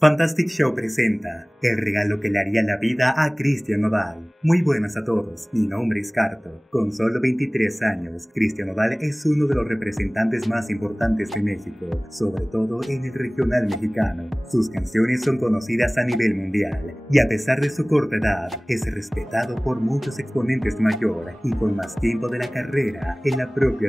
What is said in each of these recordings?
Fantastic Show presenta el regalo que le haría la vida a Cristian Nodal. Muy buenas a todos, mi nombre es Carto. Con solo 23 años, Cristian Nodal es uno de los representantes más importantes de México, sobre todo en el regional mexicano. Sus canciones son conocidas a nivel mundial y a pesar de su corta edad, es respetado por muchos exponentes mayor y con más tiempo de la carrera en la propia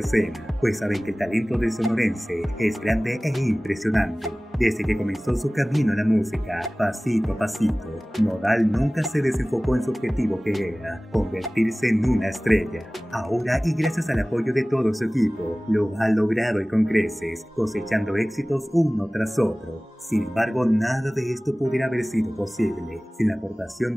escena, pues saben que el talento de sonorense es grande e impresionante. Desde que comenzó su camino la música, pasito a pasito, Nodal nunca se desenfocó en su objetivo que era convertirse en una estrella. Ahora y gracias al apoyo de todo su equipo, lo ha logrado y con creces, cosechando éxitos uno tras otro. Sin embargo, nada de esto pudiera haber sido posible sin la aportación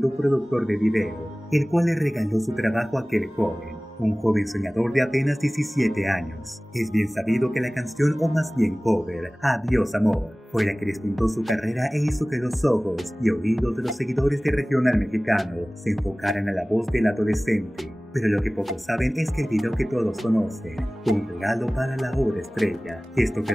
de un productor de video, el cual le regaló su trabajo a aquel joven un joven soñador de apenas 17 años. Es bien sabido que la canción, o más bien cover, Adiós Amor, fue la que despuntó su carrera e hizo que los ojos y oídos de los seguidores de regional mexicano se enfocaran a la voz del adolescente pero lo que pocos saben es que el video que todos conocen un regalo para la obra estrella, esto que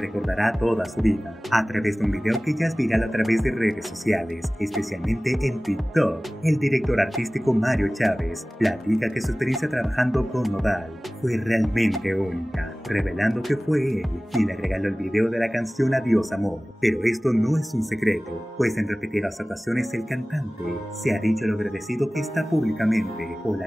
recordará toda su vida, a través de un video que ya es viral a través de redes sociales, especialmente en TikTok. El director artístico Mario Chávez platica que su experiencia trabajando con Nodal fue realmente única, revelando que fue él quien le regaló el video de la canción Adiós Amor. Pero esto no es un secreto, pues en repetidas ocasiones el cantante se ha dicho lo agradecido que está públicamente por la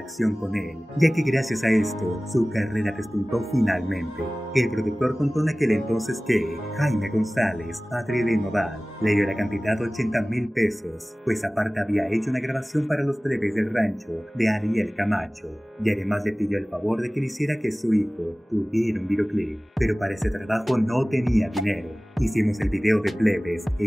acción con él ya que gracias a esto su carrera despuntó finalmente. El productor contó en aquel entonces que Jaime González, padre de Nodal, le dio la cantidad de 80 mil pesos, pues aparte había hecho una grabación para los plebes del rancho de Ariel Camacho, y además le pidió el favor de que le hiciera que su hijo tuviera un videoclip, pero para ese trabajo no tenía dinero. Hicimos el video de plebes e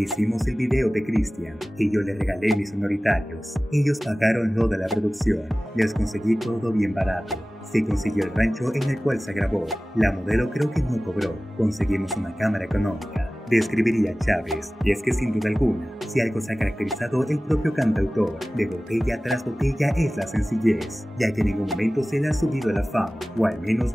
hicimos el video de Cristian, y yo le regalé mis sonoritarios. Ellos pagaron lo de la producción, les conseguí todo bien barato. Se consiguió el rancho en el cual se grabó. La modelo creo que no cobró. Conseguimos una cámara económica describiría Chávez, y es que sin duda alguna, si algo se ha caracterizado el propio cantautor de botella tras botella es la sencillez, ya que en ningún momento se le ha subido a la fama, o al menos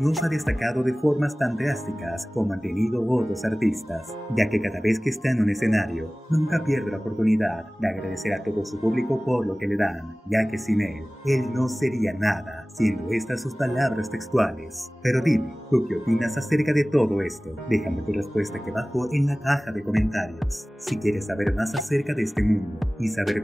no se ha destacado de formas tan drásticas como han tenido otros artistas, ya que cada vez que está en un escenario, nunca pierde la oportunidad de agradecer a todo su público por lo que le dan, ya que sin él, él no sería nada, siendo estas sus palabras textuales. Pero dime, ¿tú qué opinas acerca de todo esto? Déjame tu respuesta aquí abajo en la caja de comentarios. Si quieres saber más acerca de este mundo y saber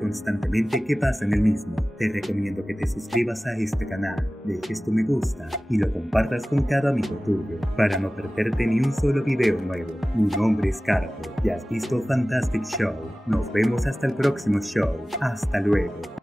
constantemente qué pasa en el mismo, te recomiendo que te suscribas a este canal, dejes tu me gusta y lo compartas con cada amigo tuyo para no perderte ni un solo video nuevo. Mi nombre es Carto y has visto Fantastic Show. Nos vemos hasta el próximo show. Hasta luego.